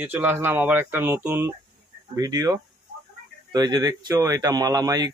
নিয়ে চলে আসলাম আবার একটা নতুন ভিডিও। তো এই যে দেখছ এটা মালামাইক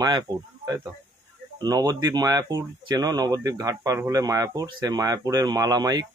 মায়াপুর তাই তো? নবদ্বীপ মায়াপুর চেনো? নবদ্বীপ ঘাট পার হলে মায়াপুর। সে মায়াপুরের মালামাইক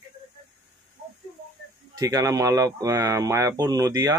ঠিকানা মালা মায়াপুর নদিয়া।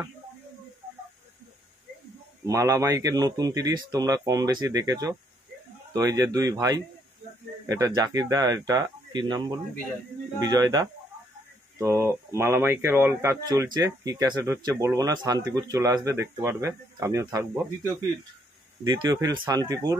মালামাইকের নতুন তিরিশ তোমরা কম বেশি দেখেছ। তো এই যে দুই ভাই এটা জাকির দা এটা কি নাম বলুন বিজয় দা। তো মালামাইকের অল কাজ চলছে কি ক্যাসেট হচ্ছে বলব না শান্তিপুর চলে আসবে দেখতে পারবে আমিও থাকব। দ্বিতীয় ফিট দ্বিতীয় ফিল্ড শান্তিপুর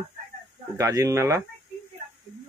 গাজিন মেলা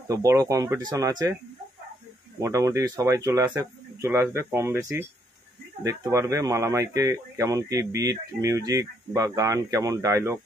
তো বড় কম্পিটিশন আছে মোটামুটি সবাই চলে আসে চলে আসবে কম বেশি দেখতে পারবে মালামাইকে কেমন কি বিট মিউজিক বা গান কেমন ডায়লগ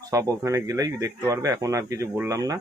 সব ওখানে গেলেই দেখতে পারবে এখন আর কিছু বললাম না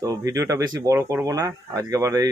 তো ভিডিওটা বেশি বড় করব না আজকে আবার এই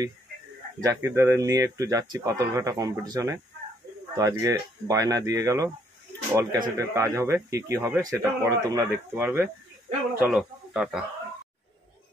জাকির দাদের নিয়ে একটু যাচ্ছি পাথরঘাটা কম্পিটিশনে তো আজকে বায়না দিয়ে গেল অল ক্যাসেটের কাজ হবে, কি কি হবে সেটা পরে তোমরা দেখতে পারবে। চলো, টাটা।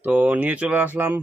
তো নিয়ে চলে আসলাম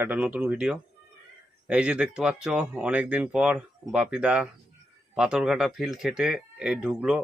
একটা নতুন ভিডিও এই যে দেখতে পাচ্ছ অনেক দিন পর বাপিদা পাথরঘাটা ফিল খেটে এই ঢুকলো।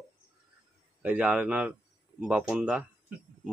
এই যে আরেনার বাপনদা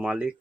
মালিক।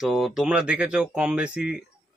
তো তোমরা দেখেছ কম বেশি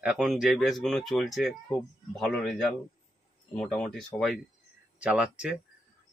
এখন যে বেসগুলো চলছে, খুব ভালো রেজাল্ট মোটামুটি সবাই চালাচ্ছে।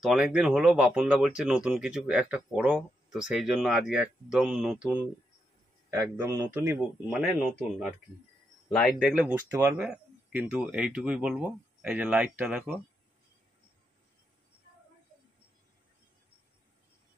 তো অনেকদিন হলো বাপনদা বলছে, নতুন কিছু একটা করো। তো সেই জন্য আজকে একদম নতুন, একদম নতুনই মানে নতুন আর কি। লাইট দেখলে বুঝতে পারবে, কিন্তু এইটুকুই বলব, এই যে লাইটটা দেখো।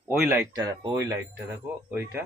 ওই লাইটটা দেখো, ওই লাইটটা দেখো, ওইটা।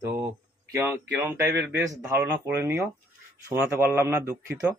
তো কিরম- টাইপের বেশ ধারণা করে নিও। শোনাতে পারলাম না, দুঃখিত।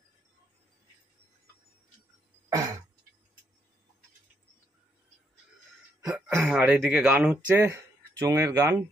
আর এদিকে গান হচ্ছে, চোঙের গান।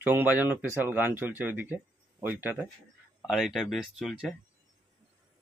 চোং বাজানো স্পেশাল গান চলছে ওইদিকে, ওইটাতে। আর এইটা বেশ চলছে।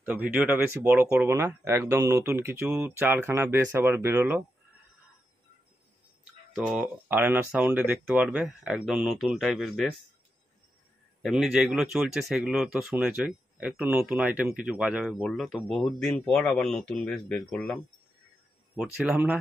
তো ভিডিওটা বেশি বড় করব না, একদম নতুন কিছু, চারখানা বেশ আবার বেরোলো। তো আরেনার সাউন্ডে দেখতে পারবে, একদম নতুন টাইপের বেস। এমনি যেগুলো চলছে সেগুলো তো শুনেছই। একটু নতুন আইটেম কিছু বাজাবে বলল, তো বহুত দিন পর আবার নতুন বেস বের করলাম। করছিলাম না,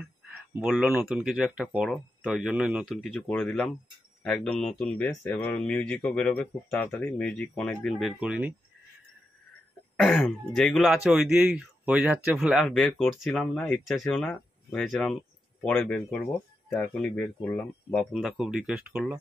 বলল নতুন কিছু একটা করো, তো ওই জন্যই নতুন কিছু করে দিলাম। একদম নতুন বেস, এবার মিউজিকও বেরোবে খুব তাড়াতাড়ি, মিউজিক অনেকদিন বের করিনি। যেইগুলো আছে ওই দিয়েই হয়ে যাচ্ছে বলে আর বের করছিলাম না, ইচ্ছা ছিল না, ভেবেছিলাম পরে বের করব। তো এখনই বের করলাম। বাপনদা খুব রিকোয়েস্ট করল,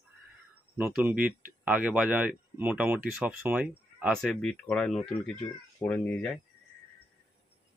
নতুন বিট আগে বাজায় মোটামুটি সব সময় আসে বিট করায় নতুন কিছু করে নিয়ে যায়।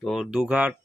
তো দু ঘাট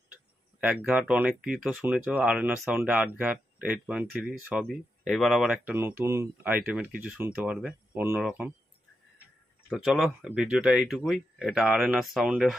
এক ঘাট অনেক কি তো শুনেছো আরেনার সাউন্ডে আট ঘাট এইট পয়েন্ট থ্রি সবই। এবার আবার একটা নতুন আইটেমের কিছু শুনতে পারবে, অন্যরকম। তো চলো, ভিডিওটা এইটুকুই। এটা আরেনার সাউন্ডের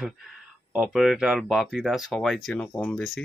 অপারেটর বাপিদা, সবাই চেনো কম বেশি।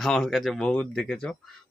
আমার কাছে বহুত দেখেছ।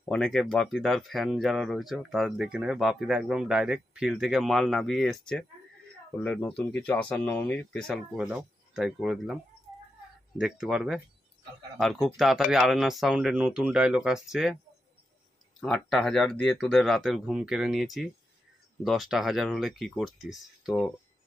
অনেকে বাপিদার ফ্যান যারা রয়েছে, তাদের দেখে নেবে। বাপিদা একদম ডাইরেক্ট ফিল্ড থেকে মাল নামিয়ে এসছে। বললে, নতুন কিছু আসার নবমী স্পেশাল করে দাও। তাই করে দিলাম। দেখতে পারবে। আর খুব তাড়াতাড়ি আরেনার সাউন্ডের নতুন ডায়লগ আসছে। আটটা হাজার দিয়ে তোদের রাতের ঘুম কেড়ে নিয়েছি। দশটা হাজার হলে কি করতিস? তো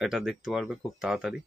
এটা দেখতে পারবে খুব তাড়াতাড়ি।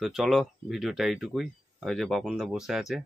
তো চলো, ভিডিওটা এইটুকুই। ওই যে বাপনদা বসে আছে।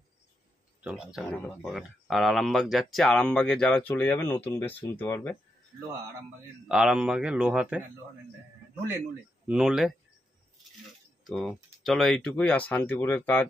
চলো পাকাটা। আর আরামবাগ যাচ্ছে আরামবাগে যারা চলে যাবে নতুন বেশ শুনতে পারবে। আরামবাগে লোহাতে। না, নুলে। নুলে। নলে। তো চলো এইটুকুই আর শান্তিপুরের কাজ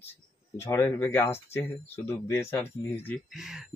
ঝড়ের বেগে আসছে শুধু বেশ আর মিউজিক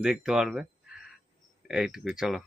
দেখতে পারবে। এইটুকুই চলো।